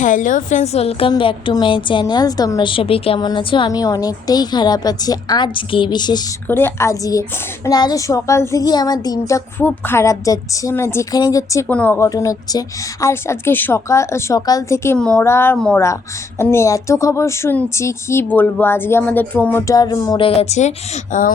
Hello friends, welcome back to my channel. তোমরা সবাই কেমন আছো? আমি অনেকটাই খারাপ আছি আজকে, বিশেষ করে আজকে। মানে আজ সকাল থেকেই আমার দিনটা খুব খারাপ যাচ্ছে। মানে যেখানেই যাচ্ছে কোনো অঘটন হচ্ছে। আর আজকে সকাল সকাল থেকে মরা আর মরা। মানে এত খবর শুনছি, কি বলব? আজকে আমাদের প্রমোটার মরে গেছে।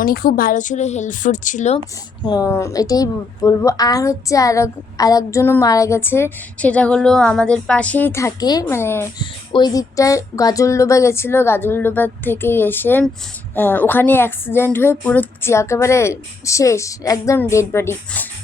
উনি খুব ভালো ছিল হেল্পফুল ছিল। এটাই বলব। আর হচ্ছে আর একজনও মারা গেছে। সেটা হলো আমাদের পাশেই থাকে মানে ওই দিকটায় গাজলডোবা গেছিল গাজলডোবার থেকে এসে ওখানে অ্যাক্সিডেন্ট হয়ে পুরো একেবারে শেষ, একদম ডেড বডি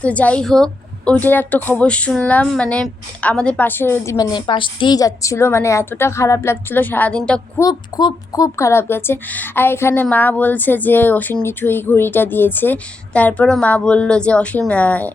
তো যাই হোক, ওইটার একটা খবর শুনলাম মানে আমাদের পাশের দি- মানে পাশ দিয়েই যাচ্ছিল মানে এতটা খারাপ লাগছিল, সারাদিনটা খুব খুব খুব খারাপ গেছে। আর এখানে মা বলছে যে, অসীম কিছু এই ঘড়িটা দিয়েছে। তারপরও মা বলল যে, অসীম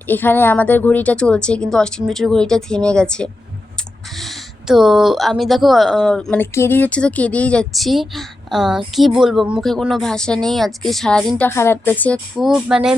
এখানে আমাদের ঘড়িটা চলছে, কিন্তু অসীম বিটুর ঘড়িটা থেমে গেছে। তো আমি দেখো মানে কেঁদেই যাচ্ছি তো কেঁদেই যাচ্ছি। কি বলব, মুখে কোনো ভাষা নেই। আজকে সারাদিনটা খারাপ গেছে। খুব মানে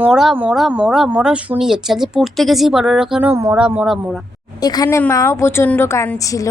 মরা মরা মরা মরা শুনি যাচ্ছে। আজকে পড়তে গেছি পড়ার ওখানেও মরা মরা মরা। এখানে মাও প্রচণ্ড কাঁদছিল।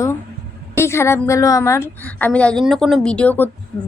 এই খারাপ গেল আমার? আমি তাই জন্য কোনো ভিডিও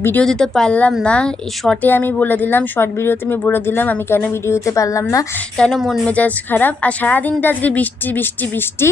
ভিডিও দিতে পারলাম না। শর্টে আমি বলে দিলাম শর্ট ভিডিওতে আমি বলে দিলাম, আমি কেন ভিডিও দিতে পারলাম না? কেন মন মেজাজ খারাপ? আর সারাদিনটা আজকে বৃষ্টি বৃষ্টি বৃষ্টি।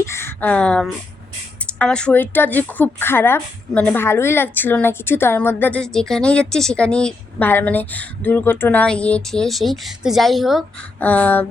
আমার শরীরটা যে খুব খারাপ মানে ভালোই লাগছিল না কিছু, তার মধ্যে যেখানেই যাচ্ছি সেখানেই ভা মানে দুর্ঘটনা ইয়ে ঠিয়ে সেই। তো যাই হোক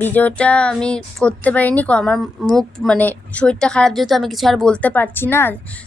ভিডিওটা আমি করতে পারিনি আমার মুখ মানে শরীরটা খারাপ যেহেতু আমি কিছু আর বলতে পারছি না।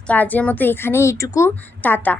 তো আজকের মতো এখানেই এইটুকু, টাটা।